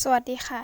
สวัสดีค่ะ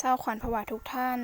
ชาวขวัญผวาทุกท่าน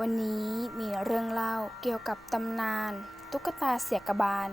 วันนี้มีเรื่องเล่าเกี่ยวกับตำนาน ตุ๊กตาเสียกบาล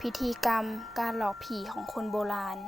พิธีกรรมการหลอกผีของคนโบราณ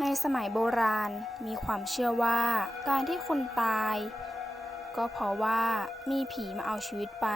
ในสมัยโบราณมีความเชื่อว่าการที่คนตาย ก็เพราะว่ามีผีมาเอาชีวิตไป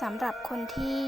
สำหรับคนที่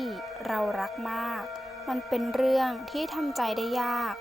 เรารักมาก มันเป็นเรื่องที่ทำใจได้ยาก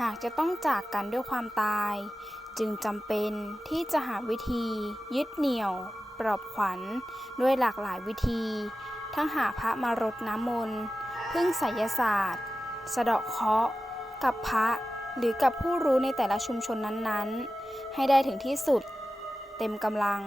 หากจะต้องจากกันด้วยความตาย จึงจำเป็นที่จะหาวิธี ยึดเหนี่ยว ปลอบขวัญ ด้วยหลากหลายวิธี ทั้งหาพระมารดน้ำมนต์พึ่งไสยศาสตร์ สะเดาะเคราะห์กับพระหรือกับผู้รู้ในแต่ละชุมชนนั้นๆ ให้ได้ถึงที่สุด เต็มกำลัง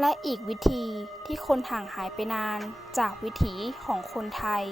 และอีกวิธีที่คนห่างหายไปนานจากวิถีของคนไทย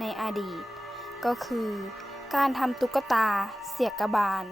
ในอดีต ก็คือ การทำตุ๊กตา เสียกกบาล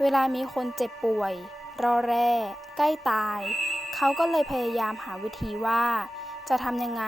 เวลามีคนเจ็บป่วย รอแร่ ใกล้ตาย เขาก็เลยพยายามหาวิธีว่า จะทำยังไง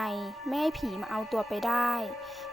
ไม่ให้ผีมาเอาตัวไปได้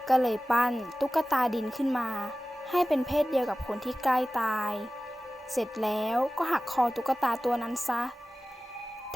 ก็เลยปั้นตุ๊กตาดินขึ้นมา ให้เป็นเพศเดียวกับคนที่ใกล้ตาย เสร็จแล้วก็หักคอตุ๊กตาตัวนั้นซะ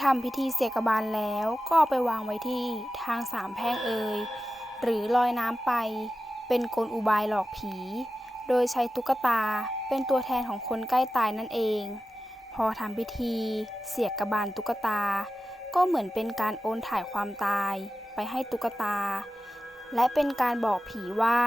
ทำพิธีเสียกบาลแล้วก็เอาไปวางไว้ที่ทางสามแพร่งเอ่ยหรือลอยน้ำไปเป็นกลอุบายหลอกผี โดยใช้ตุ๊กตาเป็นตัวแทนของคนใกล้ตายนั่นเอง พอทำพิธี เสียกกบาลตุ๊กตา ก็เหมือนเป็นการโอนถ่ายความตายไปให้ตุ๊กตา และเป็นการบอกผีว่า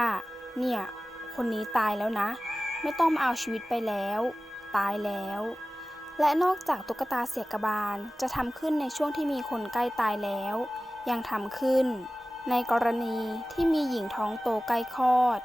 เนี่ย คนนี้ตายแล้วนะ ไม่ต้องมาเอาชีวิตไปแล้ว ตายแล้ว และนอกจากตุ๊กตาเสียกบาลจะทำขึ้นในช่วงที่มีคนใกล้ตายแล้ว ยังทำขึ้น ในกรณีที่มีหญิงท้องโตใกล้คลอด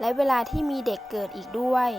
และเวลาที่มีเด็กเกิดอีกด้วย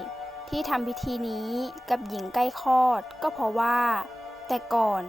ที่ทำพิธีนี้กับหญิงใกล้คลอด ก็เพราะว่า แต่ก่อน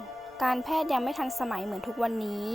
การแพทย์ยังไม่ทันสมัยเหมือนทุกวันนี้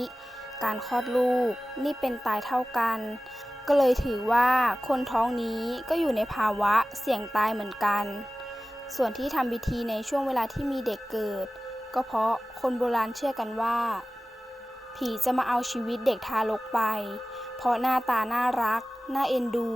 การคลอดลูกนี่เป็นตายเท่ากัน ก็เลยถือว่าคนท้องนี้ก็อยู่ในภาวะเสี่ยงตายเหมือนกัน ส่วนที่ทำพิธีในช่วงเวลาที่มีเด็กเกิด ก็เพราะคนโบราณเชื่อกันว่า ผีจะมาเอาชีวิตเด็กทารกไป เพราะหน้าตาน่ารัก น่าเอ็นดู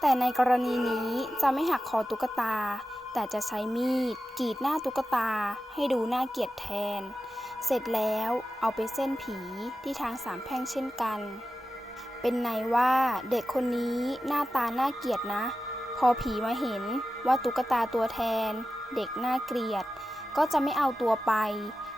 แต่ในกรณีนี้จะไม่หักคอตุ๊กตา แต่จะใช้มีดกรีดหน้าตุ๊กตาให้ดูน่าเกลียดแทน เสร็จแล้วเอาไปเส้นผีที่ทางสามแพร่งเช่นกัน เป็นไงว่าเด็กคนนี้หน้าตาน่าเกลียดนะ พอผีมาเห็นว่าตุ๊กตาตัวแทน เด็กน่าเกลียด ก็จะไม่เอาตัวไป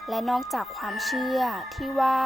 และนอกจากความเชื่อที่ว่า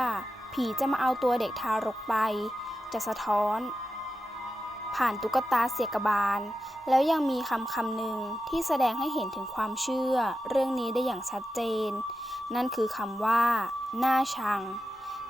ผีจะมาเอาตัวเด็กทารกไป จะสะท้อน ผ่านตุ๊กตาเสียกบาล แล้วยังมีคำคำหนึ่งที่แสดงให้เห็นถึงความเชื่อเรื่องนี้ได้อย่างชัดเจน นั่นคือคำว่า หน้าชัง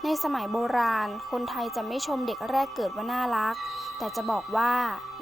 ในสมัยโบราณ คนไทยจะไม่ชมเด็กแรกเกิดว่าน่ารัก แต่จะบอกว่า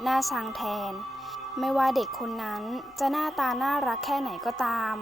หน้าชังแทน ไม่ว่าเด็กคนนั้นจะหน้าตาน่ารักแค่ไหนก็ตาม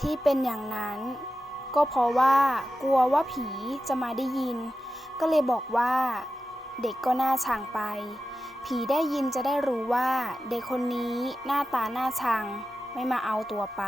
ที่เป็นอย่างนั้น ก็เพราะว่ากลัวว่าผีจะมาได้ยิน ก็เลยบอกว่า เด็กก็น่าชังไป ผีได้ยินจะได้รู้ว่า เด็กคนนี้หน้าตาหน่าชัง ไม่มาเอาตัวไป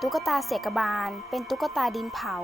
ตุ๊กตาเสกบาล เป็นตุ๊กตาดินเผา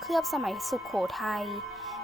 เคลือบสมัยสุขโขทัย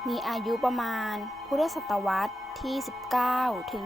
มีอายุประมาณ พุทธศตวรรษที่ 19 ถึง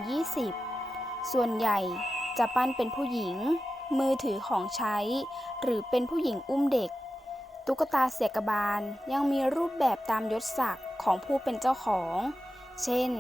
20 ส่วนใหญ่จะปั้นเป็นผู้หญิง มือถือของใช้ หรือเป็นผู้หญิงอุ้มเด็ก ตุ๊กตาเสกบาลยังมีรูปแบบตามยศศักดิ์ของผู้เป็นเจ้าของ เช่น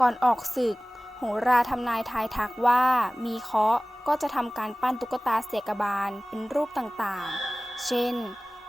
ก่อนออกศึก โหราทำนายทายทักว่ามีเคาะก็จะทำการปั้นตุ๊กตาเสกบาลเป็นรูปต่างๆ เช่น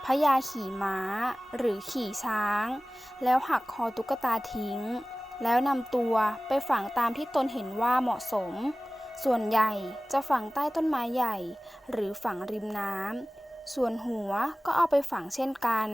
พญาขี่ม้า หรือขี่ช้าง แล้วหักคอตุ๊กตาทิ้ง แล้วนำตัวไปฝังตามที่ตนเห็นว่าเหมาะสม ส่วนใหญ่จะฝังใต้ต้นไม้ใหญ่ หรือฝังริมน้ำ ส่วนหัวก็เอาไปฝังเช่นกัน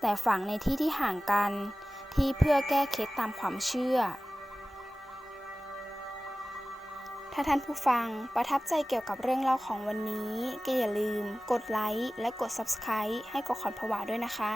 แต่ฝังในที่ที่ห่างกัน ที่เพื่อแก้เคล็ดตามความเชื่อ ถ้าท่านผู้ฟังประทับใจเกี่ยวกับเรื่องเล่าของวันนี้ ก็อย่าลืม กดไลค์และกด Subscribe ให้กดขอนผวาด้วยนะคะ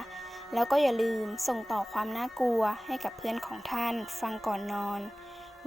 แล้วก็อย่าลืมส่งต่อความน่ากลัวให้กับเพื่อนของท่านฟังก่อนนอน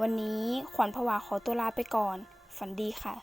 วันนี้ขวัญผวาขอตัวลาไปก่อน ฝันดีค่ะ